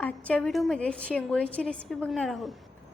आजच्या व्हिडिओमध्ये शेंगोळेची रेसिपी बघणार आहोत.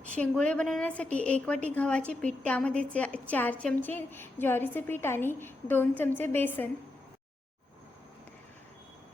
शेंगोळे बनवण्यासाठी एक वाटी गव्हाचे पीठ त्यामध्ये चा चार चमचे ज्वारीचं पीठ आणि दोन चमचे बेसन.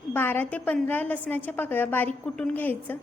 बारा ते पंधरा लसणाच्या पाकळ्या बारीक कुटून घ्यायचं.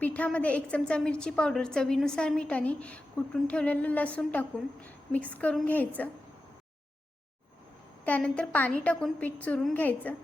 पिठामध्ये एक चमचा मिरची पावडर चवीनुसार मीठ आणि कुटून ठेवलेलं लसूण टाकून मिक्स करून घ्यायचं. त्यानंतर पाणी टाकून पीठ चुरून घ्यायचं.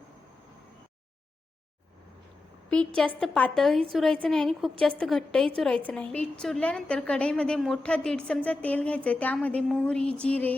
पीठ जास्त पातळही चुरायचं नाही आणि खूप जास्त घट्टही चुरायचं नाही. पीठ चुरल्यानंतर कढईमध्ये मोठा दीड चमचा तेल घ्यायचं. त्यामध्ये मोहरी जिरे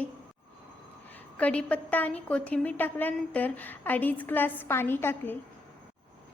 कढीपत्ता आणि कोथिंबीर टाकल्यानंतर अडीच ग्लास पाणी टाकले.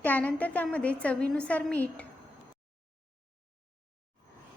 त्यानंतर त्यामध्ये चवीनुसार मीठ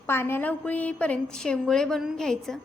पाण्याला उकळी येईपर्यंत शेंगोळे बनवून घ्यायचं.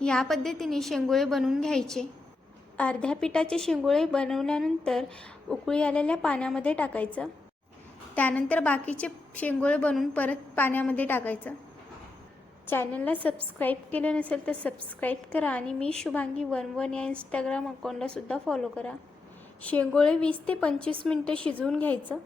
या पद्धतीने शेंगोळे बनवून घ्यायचे. अर्ध्या पिठाचे शेंगोळे बनवल्यानंतर उकळी आलेल्या पाण्यामध्ये टाकायचं. त्यानंतर बाकीचे शेंगोळे बनवून परत पाण्यामध्ये टाकायचं. चॅनलला सबस्क्राईब केलं नसेल तर सबस्क्राईब करा आणि मी शुभांगी वन वन या इंस्टाग्राम अकाउंटलासुद्धा फॉलो करा. शेंगोळे वीस ते पंचवीस मिनटं शिजवून घ्यायचं.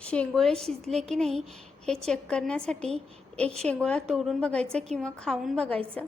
शेंगोळे शिजले की नाही हे चेक करण्यासाठी एक शेंगोळा तोडून बघायचं किंवा खाऊन बघायचं.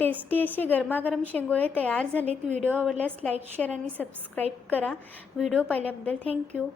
टेस्टी असे गरमागरम शेंगोळे तयार झालेत. व्हिडिओ आवडल्यास लाईक शेअर आणि सबस्क्राईब करा. व्हिडिओ पाहिल्याबद्दल थँक्यू.